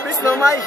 sobre isso não, mas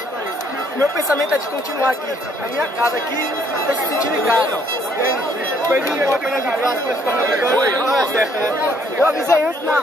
meu pensamento é de continuar aqui. A minha casa aqui, tô se sentindo em casa. Foi de um pena de braço com esse corredor, não é certo, né? Eu avisei antes na,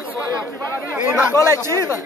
na coletiva.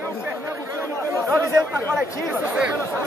Eu avisei antes na coletiva.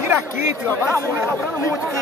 Tira aqui, tio. Tava muito cobrando muito aqui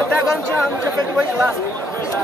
até agora não tinha, não tinha feito coisa de laço.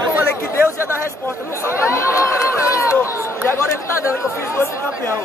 Eu falei que Deus ia dar resposta, não só pra mim, mas pra E agora ele tá dando, que eu fiz dois campeão.